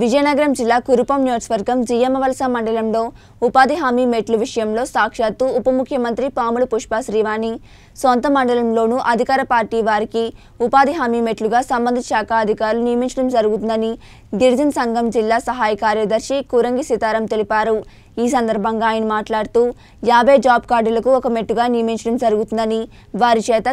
విజయనగరం జిల్లా కురుపం నియోజకవర్గం జియ్యమ్మవలస మండలంలో ఉపాధి హామీ మెట్లు విషయంలో సాక్షాత్తు ఉప ముఖ్యమంత్రి పాముల పుష్ప శ్రీవాణి సొంత మండలంలోనూ అధికార పార్టీ వారికి ఉపాధి హామీ మెట్లుగా సంబంధిత శాఖ అధికారులు నియమించడం జరుగుతుందని గిరిజన సంఘం జిల్లా సహాయ కార్యదర్శి కురంగి సీతారాం తెలిపారు. ఈ సందర్భంగా ఆయన మాట్లాడుతూ యాభై జాబ్ కార్డులకు ఒక మెట్టుగా నియమించడం జరుగుతుందని వారి చేత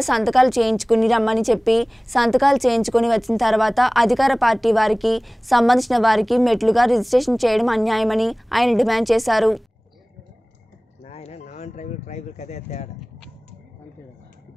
సంతకాలు చేయించుకుని రమ్మని చెప్పి సంతకాలు చేయించుకుని వచ్చిన తర్వాత అధికార పార్టీ వారికి సంబంధించిన వారికి మెట్లుగా రిజిస్ట్రేషన్ చేయడం అన్యాయమని ఆయన డిమాండ్ చేశారు.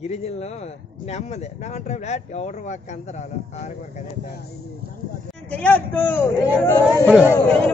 గిరిజనులు నెమ్మది. నాన్ ట్రైబుల్ ఎవరు వాక్ అందరు ఆరుగురు కదే చేయొద్దు.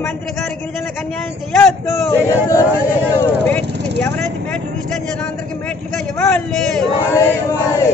మంత్రి గారు గిరిజనులకు అన్యాయం చేయొద్దు. ఎవరైతే మేట్లు రిజిస్టర్ చేసిన అందరికి మేట్లుగా ఇవ్వాలి.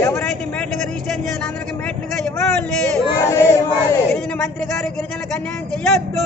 ఎవరైతే మేట్లుగా రిజిస్టర్ చేసిన అందరికి మేట్లుగా ఇవ్వాలి. గిరిజన మంత్రి గారు గిరిజనులకు అన్యాయం చేయొద్దు.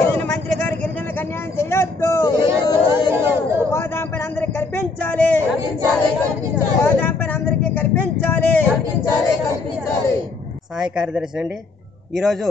గిరిజన మంత్రి గారు గిరిజనులకు అన్యాయం చేయొద్దు. ఉపాధి పైన అందరికి కల్పించాలి. ఉపాధి పైన అందరికీ కల్పించాలి. సహాయ కార్యదర్శి అండి. ఈరోజు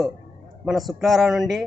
మన శుక్రవారం నుండి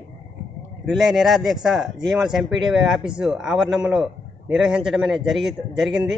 రిలే నిరాధ్యక్ష జీఎంఎల్స్ ఎంపీడీ ఆఫీసు ఆవరణంలో నిర్వహించడం అనేది జరిగి జరిగింది.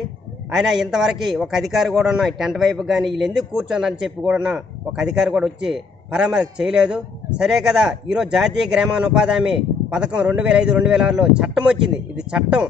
ఆయన ఇంతవరకు ఒక అధికారి కూడా ఉన్న టెంట్ వైపు కానీ వీళ్ళు ఎందుకు కూర్చోనని చెప్పి కూడా ఉన్న ఒక అధికారి కూడా వచ్చి పరామర్శ చేయలేదు. సరే కదా ఈరోజు జాతీయ గ్రామీణ ఉపాధి హామీ పథకం రెండు వేల ఐదు రెండు వేల ఆరులో చట్టం వచ్చింది. ఇది చట్టం.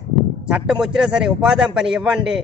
చట్టం వచ్చినా సరే ఉపాధి పని ఇవ్వండి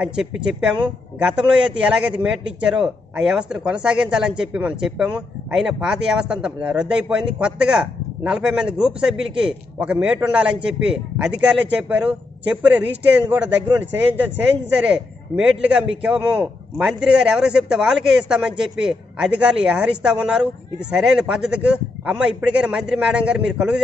అని చెప్పి చెప్పాము. గతంలో అయితే ఎలాగైతే మేట్లు ఇచ్చారో ఆ వ్యవస్థను కొనసాగించాలని చెప్పి మనం చెప్పాము. అయినా పాత వ్యవస్థ అంతా రద్దయిపోయింది. కొత్తగా నలభై మంది గ్రూప్ సభ్యులకి ఒక మేట్ ఉండాలని చెప్పి అధికారులే చెప్పారు. చెప్పిన రిజిస్ట్రేషన్ కూడా దగ్గరుండి చేయించ చేయించి సరే మేట్లుగా మీకు ఇవ్వము మంత్రి గారు ఎవరికి చెప్తే వాళ్ళకే ఇస్తామని చెప్పి అధికారులు వ్యవహరిస్తూ ఉన్నారు. ఇది సరైన పద్ధతికి అమ్మ ఇప్పటికైనా మంత్రి మేడం గారు మీరు కలుగు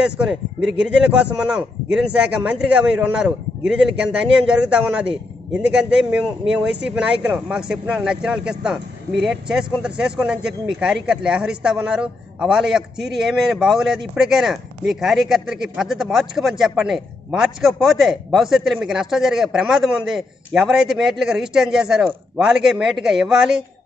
చేసుకొని మీరు గిరిజనుల కోసం ఉన్నాం గిరిజన శాఖ మంత్రిగా మీరు ఉన్నారు. గిరిజనులకి ఎంత అన్యాయం జరుగుతూ ఉన్నది? ఎందుకంటే మేము మేము వైసీపీ నాయకులు. మాకు చెప్పిన వాళ్ళు నచ్చిన వాళ్ళకి ఇస్తాం. మీరు ఏ చేసుకుంటారు చేసుకోండి అని చెప్పి మీ కార్యకర్తలు వ్యవహరిస్తూ ఉన్నారు. వాళ్ళ యొక్క తీరు ఏమైనా బాగోలేదు ఇప్పటికైనా మీ కార్యకర్తలకి పద్ధతి మార్చుకోమని చెప్పండి. మార్చుకోకపోతే భవిష్యత్తులో మీకు నష్టం జరిగే ప్రమాదం ఉంది. ఎవరైతే మేట్లుగా రిజిస్టర్ చేశారో వాళ్ళకే మేటుగా ఇవ్వాలి.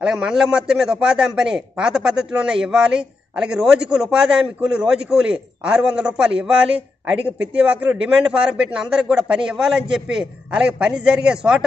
అలాగే మండలం మొత్తం మీద ఉపాధి హామీ పని పాత పద్ధతిలోనే ఇవ్వాలి. అలాగే రోజు కూలి ఉపాధి హామీ కూలి రోజు కూలి ఆరు వందల రూపాయలు ఇవ్వాలి. అడిగి ప్రతి ఒక్కరు డిమాండ్ ఫారం పెట్టిన అందరికి కూడా పని ఇవ్వాలని చెప్పి అలాగే పని జరిగే చోట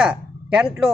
టెంట్లు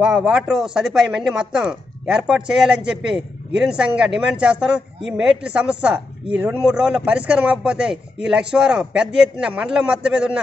వా వాటర్ సదుపాయం అన్ని మొత్తం ఏర్పాటు చేయాలని చెప్పి గిరిజన సంఘంగా డిమాండ్ చేస్తాను ఈ మేట్ల సమస్య ఈ రెండు మూడు రోజుల్లో పరిష్కారం అవ్వకపోతే ఈ లక్షవారం పెద్ద ఎత్తున మండలం మొత్తం మీద ఉన్న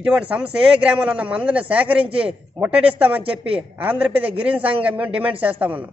ఇటువంటి సమస్య ఏ గ్రామంలో ఉన్న మందుని సేకరించి ముట్టడిస్తామని చెప్పి ఆంధ్రప్రదేశ్ గిరిజన సంఘంగా మేము డిమాండ్ చేస్తామన్నాం.